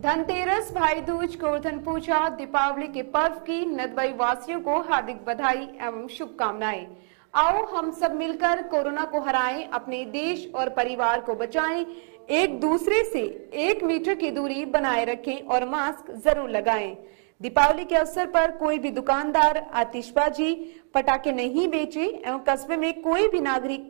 धनतेरस भाई दूज गोवर्धन पूजा दीपावली के पर्व की नदबई वासियों को हार्दिक बधाई एवं शुभकामनाएँ। आओ, हम सब मिलकर कोरोना को हराएँ, अपने देश और परिवार को बचाएँ, एक दूसरे से एक मीटर की दूरी बनाए रखें और मास्क ज़रूर लगाएँ। दीपावली के अवसर पर कोई भी दुकानदार, आतिशबाजी पटाखे नहीं बेचे एवं कस्बे में कोई भी नागरिक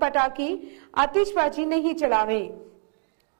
पटाखे आतिशबाजी नहीं चलावे।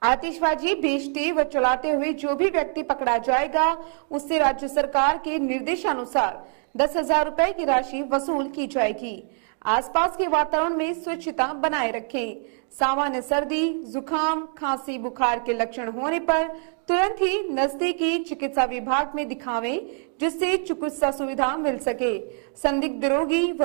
आतिशबाजी बेचते व चलाते हुए जो भी व्यक्ति पकड़ा जाएगा, उससे राज्य सरकार के निर्देशानुसार दस हज़ार रूपए की राशि वसूल की जाएगी। आसपास के वातावरण में स्वच्छता बनाए रखें। सामान्य सर्दी, जुकाम, खांसी, बुखार के लक्षण होने पर तुरंत ही नजदीकी चिकित्सा विभाग में दिखावें, जिससे चिकित्सा सुविधा मिल सके। संदिग्ध रोगी व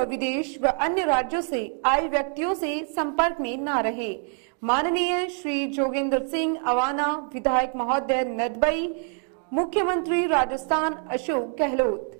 विदेश व अन्य राज्यों से आए व्यक्तियों से संपर्क में न रहे। माननीय श्री जोगेंद्र सिंह अवाना विधायक महोदय नदबई मुख्यमंत्री राजस्थान अशोक गहलोत।